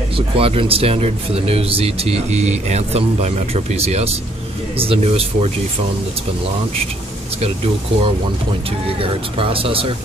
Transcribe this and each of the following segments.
It's a quadrant standard for the new ZTE Anthem by Metro PCS. This is the newest 4G phone that's been launched. It's got a dual core 1.2 gigahertz processor.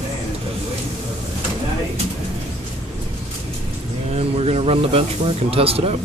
And we're going to run the benchmark and test it out.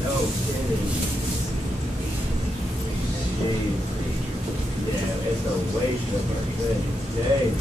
Yeah, it's a waste of a good day.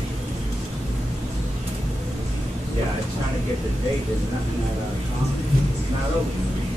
Yeah, I'm trying to get the date. There's nothing at uh, Comic. It's not open.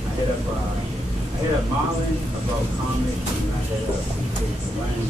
I hit up, uh, I hit up Marlin about comics, and I hit up Kate Glenn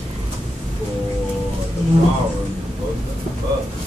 for the ballroom, both of the books.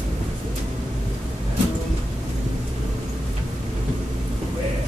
Yeah.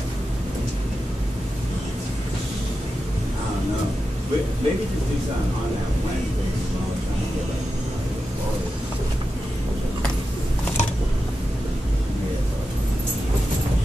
I don't know. Maybe just do something on that Wednesday. So I was trying to get like, like, forward. Yeah, but-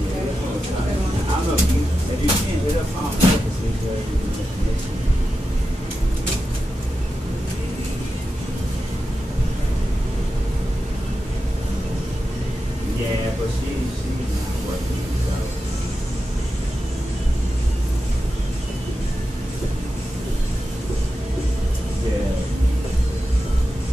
Yeah, that's what I'm saying. I don't know if you, if you can't hit up on purpose, we could, you can just miss it. Yeah, but she, she's not working, so. Yeah.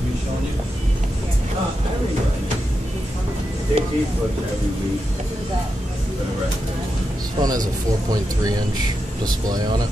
We showing you? Uh, everybody. They teach books every week for the rest of the This phone has a 4.3 inch display on it.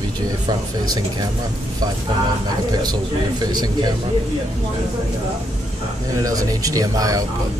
VGA front facing camera, 5.9 megapixel rear facing camera, and it has an HDMI output.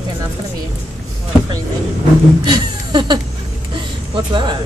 Okay, that's gonna be crazy. What's that?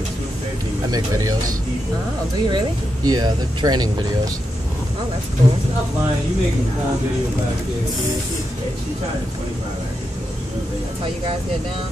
I make videos. Oh, do you really? Yeah, they're training videos. Oh, that's cool. Stop lying, you making porn video back there, dude. She tried twenty-five actually. That's how you guys get down.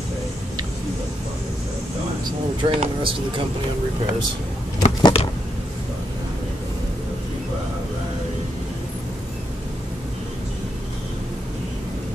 So I'm training the rest of the company on repairs.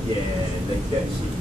Yeah, like that shit.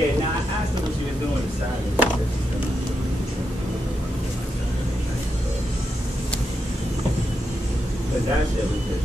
Yeah, now I asked her what she was doing to Saturday. She said she's gonna- But that shit was good.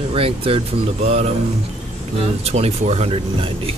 It ranked third from the bottom, uh, 2490.